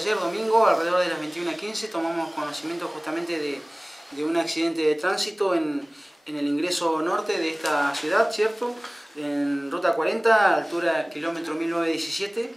ayer, domingo, alrededor de las 21.15, tomamos conocimiento justamente de, un accidente de tránsito en, el ingreso norte de esta ciudad, ¿cierto? En ruta 40, altura kilómetro 1917,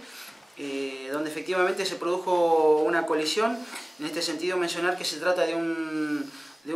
eh, donde efectivamente se produjo una colisión. En este sentido mencionar que se trata de un,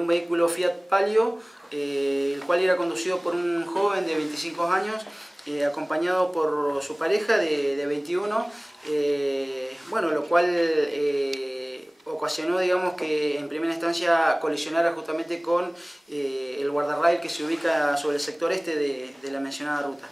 vehículo Fiat Palio, eh, el cual era conducido por un joven de 25 años, eh, acompañado por su pareja de, de 21, eh, bueno, lo cual eh, ocasionó, digamos, que en primera instancia colisionara justamente con eh, el guardarrail que se ubica sobre el sector este de, la mencionada ruta.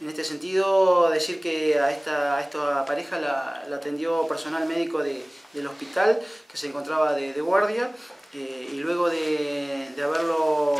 En este sentido, decir que a esta, esta pareja la, atendió personal médico del hospital que se encontraba de, guardia y luego de, de, haberlo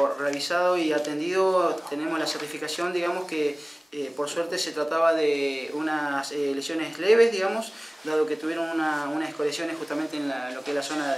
y atendido tenemos la certificación, digamos, que eh, por suerte se trataba de unas eh, lesiones leves, digamos, dado que tuvieron una, unas escoriaciones justamente en lo que es la zona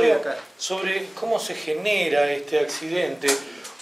de, acá. Sobre cómo se genera este accidente,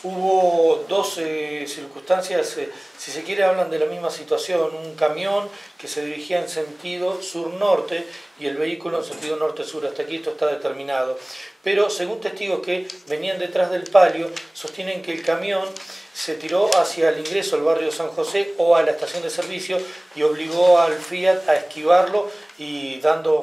hubo dos eh, circunstancias, si se quiere hablan de la misma situación, un camión que se dirigía en sentido sur-norte y el vehículo en sentido norte-sur, hasta aquí esto está determinado. Pero según testigos que venían detrás del palio, sostienen que el camión se tiró hacia el ingreso al barrio San José o a la estación de servicio y obligó al Fiat a esquivarlo y dando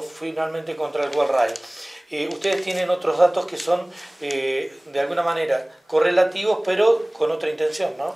finalmente contra el wall eh, ustedes tienen otros datos que son eh, de alguna manera correlativos pero con otra intención, ¿no?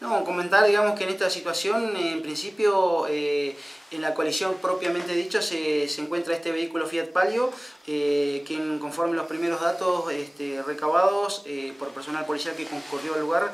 No, comentar, digamos, que en esta situación, en principio, eh, en la colisión propiamente dicha, se, encuentra este vehículo Fiat Palio, eh, quien conforme los primeros datos este, recabados eh, por personal policial que concurrió al lugar,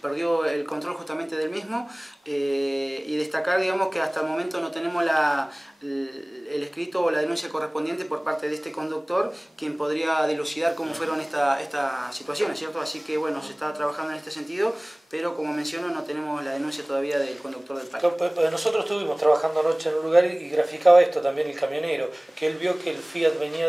perdió el control justamente del mismo eh, y destacar digamos que hasta el momento no tenemos la, el escrito o la denuncia correspondiente por parte de este conductor quien podría dilucidar cómo fueron estas esta situaciones, ¿cierto? Así que bueno, se está trabajando en este sentido, pero como menciono no tenemos la denuncia todavía del conductor del parque. Nosotros estuvimos trabajando anoche en un lugar y graficaba esto también el camionero, que él vio que el Fiat venía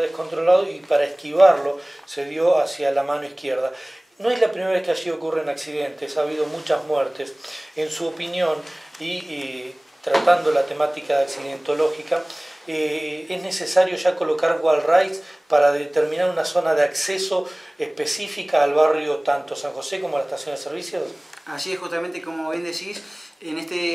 descontrolado y para esquivarlo se dio hacia la mano izquierda. No es la primera vez que allí ocurren accidentes, ha habido muchas muertes. En su opinión, y, tratando la temática accidentológica, eh, ¿es necesario ya colocar wall rights para determinar una zona de acceso específica al barrio tanto San José como a la estación de servicios? Así es, justamente como bien decís, en este,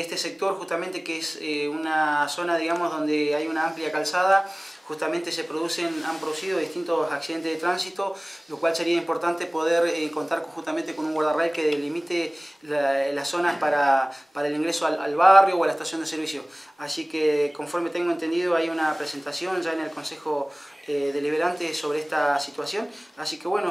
este sector justamente que es eh, una zona digamos donde hay una amplia calzada, justamente se producen, han producido distintos accidentes de tránsito, lo cual sería importante poder eh, contar justamente con un guardarrail que delimite las zonas para, para, el ingreso al, barrio o a la estación de servicio. Así que conforme tengo entendido hay una presentación ya en el Consejo eh, Deliberante sobre esta situación, así que bueno,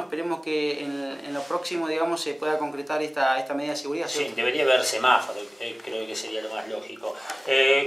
esperemos que en, lo próximo digamos se pueda concretar esta, esta medida de seguridad. Sí, debería haber semáforo, eh, creo que sería lo más lógico.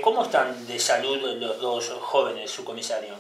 ¿Cómo están de salud los dos jóvenes, su comisario?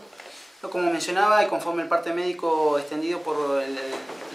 Como mencionaba, y conforme el parte médico extendido por el,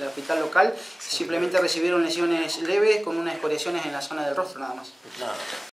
hospital local, simplemente recibieron lesiones leves con unas escoriaciones en la zona del rostro nada más.